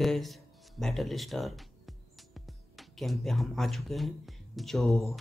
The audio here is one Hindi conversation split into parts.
गैस बैटल स्टार गेम पे हम आ चुके हैं, जो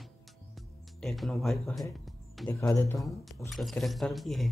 टेक्नो भाई का है, दिखा देता हूँ, उसका करेक्टर भी है।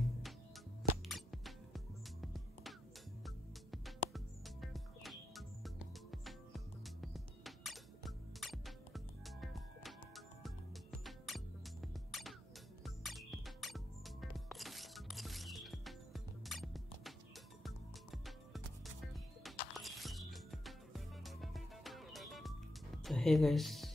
तो है गैस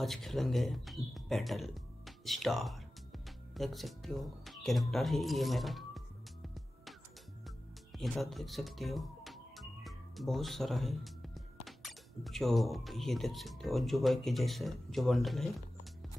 आज खेलेंगे बैटल स्टार देख सकते हो कैरेक्टर है ये मेरा। इधर देख सकते हो, बहुत सारा है। जो ये देख सकते हो, जो भाई के जैसे, जो बंडल है,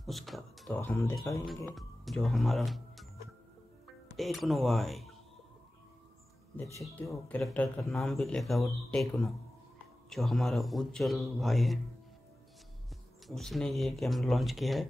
उसका तो हम दिखाएँगे, जो हमारा टेक्नो वाई देख सकते हो कैरेक्टर का नाम भी लिखा हुआ टेक्नो जो हमारा उज्जवल भाई है। उसने ये गेम लॉन्च किया है।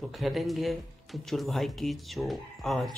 तो खेलेंगे उज्जवल भाई की जो आज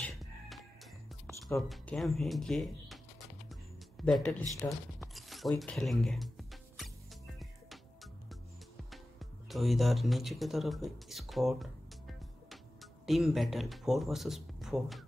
उसका गेम है, ये बैटल स्टार वही खेलेंगे। तो इधर नीचे की तरफ़ है squad team battle four versus four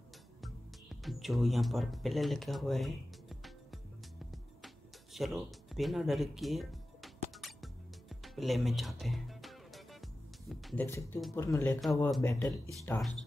जो यहाँ पर पहले लिखा हुआ है। चलो, बिना डर किए प्ले में जाते हैं। देख सकते हो, ऊपर में लिखा हुआ बैटल स्टार्स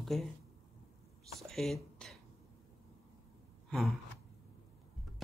ओके शायद हाँ।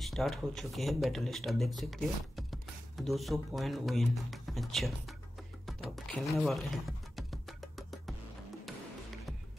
स्टार्ट हो चुके हैं बैटल स्टार देख सकते हो। 200 पॉइंट विन अच्छा तो आप खेलने वाले हैं।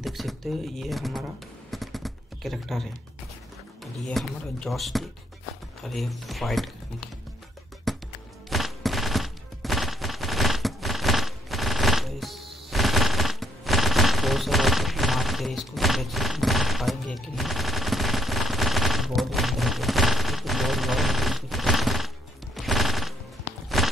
देख सकते हो, ये हमारा कैरेक्टर है। और ये हमारा जॉस्टिक और ये फाइट करने की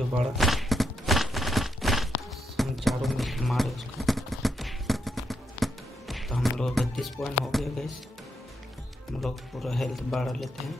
जो बड़ा हम चारों में मारे उसको। तो हम लोग बत्तीस पॉइंट हो गया गैस हम लोग पूरा हेल्थ बढ़ा लेते हैं।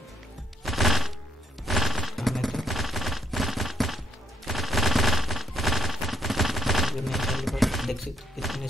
देख सकते कितनी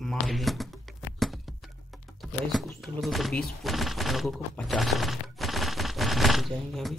मार दिया। तो कुछ तो लोगों को बीस पॉइंट हम लोगों को पचास तो जाएँगे अभी।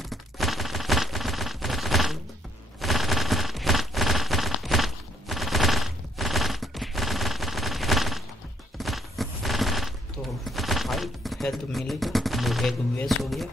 तो फाइव हेल्थ मिलेगा। जो एक वेस्ट हो गया।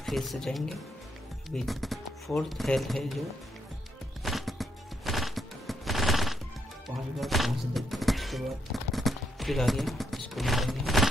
फिर से जाएँगे। अभी फोर्थ हेल्थ है जो। पाँच बार पाँच दे उसके बाद फिर आ गया इसको मारेंगे।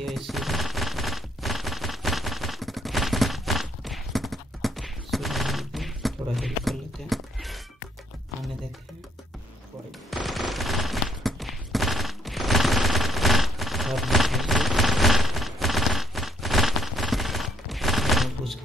मार दिया इसी थोड़ा हेल्प कर लेते हैं आने देते हैं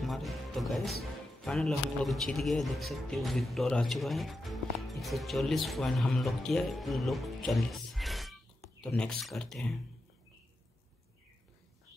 मारे तो गैस फाइनल हम लोग जीत गए देख सकते हो विक्टोर आ चुका है एक सौ चालीस पॉइंट हम लोग किया लोग चालीस तो नेक्स्ट करते हैं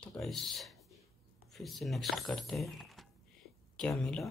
तो गैस फिर से नेक्स्ट करते हैं। क्या मिला?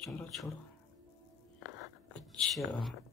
चलो छोड़ो। अच्छा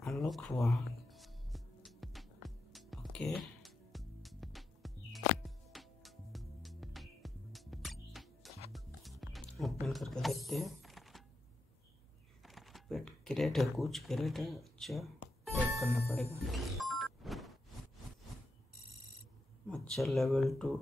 अनलॉक हुआ। ओके ओपन करके देखते हैं। क्रेट है कुछ क्रेट है अच्छा करना पड़ेगा। अच्छा लेवल टू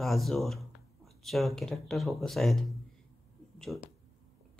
राजोर। अच्छा कैरेक्टर होगा शायद, जो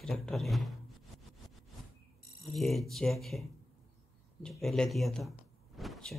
कैरेक्टर है। ये जैक है, जो पहले दिया था। अच्छा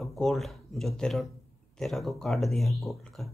अब गोल्ड जो तेरा तेरा को कार्ड दिया गोल्ड का।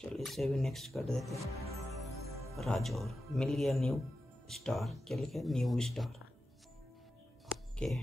चलो, इसे भी नेक्स्ट कर देते हैं। राजौर, मिल गया न्यू स्टार क्या लिखा न्यू स्टार ओके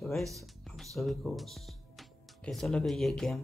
तो गैस आप सभी को कैसा लगा ये गेम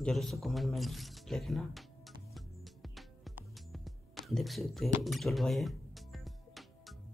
ज़रूर से कमेंट में लिखना। देख सकते हैं, उज्जवल भाई है।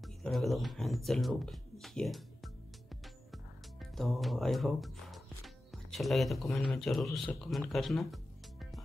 इधर एकदम हैंडसम लुक ये। तो आई होप अच्छा लगे तो कमेंट में ज़रूर से कमेंट करना।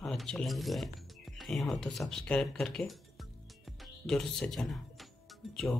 और चैलेंज में नहीं हो तो सब्सक्राइब करके ज़रूर से जाना। जो